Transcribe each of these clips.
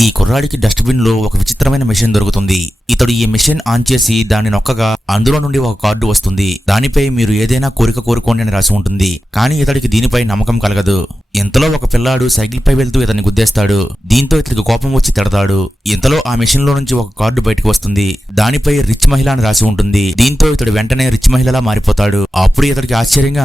ఈ కుర్రాడికి డస్ట్బిన్లో ఒక విచిత్రమైన మిషన్ దొరుకుతుంది. ఇతడు ఈ మిషన్ ఆన్ చేసి దాన్ని నొక్కగా అందులో నుండి ఒక కార్డు వస్తుంది. దానిపై మీరు ఏదైనా కోరిక కోరుకోండి అని రాసి ఉంటుంది. కానీ ఇతడికి దీనిపై నమ్మకం కలగదు. ఇంతలో ఒక పిల్లాడు సైకిల్ పై వెళ్తూ ఇతన్ని గుద్దేస్తాడు. దీంతో ఇతడికి కోపం వచ్చి తిడతాడు. ఇంతలో ఆ మెషిన్లో నుంచి ఒక కార్డు బయటకు వస్తుంది. దానిపై రిచ్ మహిళ అని రాసి ఉంటుంది. దీంతో ఇతడు వెంటనే రిచ్ మహిళలా మారిపోతాడు. అప్పుడు ఇతడికి ఆశ్చర్యంగా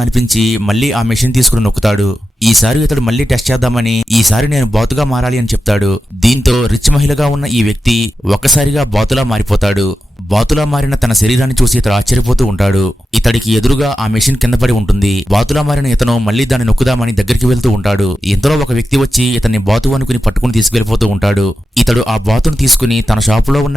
అనిపించి మళ్ళీ ఆ మెషిన్ తీసుకుని నొక్కుతాడు. ఈసారి ఇతడు మళ్ళీ టెస్ట్ చేద్దామని ఈసారి నేను బాతుగా మారాలి అని చెప్తాడు. దీంతో రిచ్ మహిళగా ఉన్న ఈ వ్యక్తి ఒక్కసారిగా బాతులా మారిపోతాడు. బాతులా మారిన తన శరీరాన్ని చూసి ఇతడు ఆశ్చర్యపోతూ ఉంటాడు. ఇతడికి ఎదురుగా ఆ మెషిన్ కింద పడి ఉంటుంది. బాతులా మారిన ఇతను మళ్ళీ దాన్ని నొక్కుదామని దగ్గరికి వెళ్తూ ఉంటాడు. ఇంతలో ఒక వ్యక్తి వచ్చి ఇతన్ని బాతు అనుకుని పట్టుకుని తీసుకెళ్ళిపోతూ ఉంటాడు. ఇతడు ఆ బాతును తీసుకుని తన షాపులో ఉన్న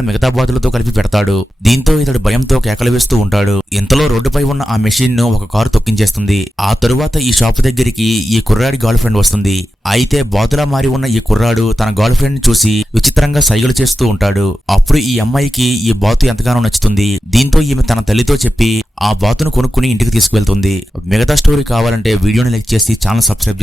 మిగతా బాతులతో కలిపి పెడతాడు. దీంతో ఇతడు భయంతో కేకలు వేస్తూ ఉంటాడు. ఇంతలో రోడ్డుపై ఉన్న ఆ మెషిన్ను ఒక కారు తొక్కించేస్తుంది. ఆ తరువాత ఈ షాపు దగ్గరికి ఈ కుర్రాడి గర్ల్ ఫ్రెండ్ వస్తుంది. అయితే బాతులా మారి ఉన్న ఈ కుర్రాడు తన గర్ల్ ఫ్రెండ్ చూసి విచిత్రంగా సైగలు చేస్తూ ఉంటాడు. అప్పుడు ఈ అమ్మాయికి ఈ బాతు ఎంతగానో నచ్చుతుంది. దీంతో ఈమె తన తల్లితో చెప్పి ఆ బాతును కొనుక్కుని ఇంటికి తీసుకువెళ్తుంది. మిగతా స్టోరీ కావాలంటే వీడియోని లైక్ చేసి ఛానల్ సబ్స్క్రైబ్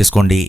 చేసుకోండి.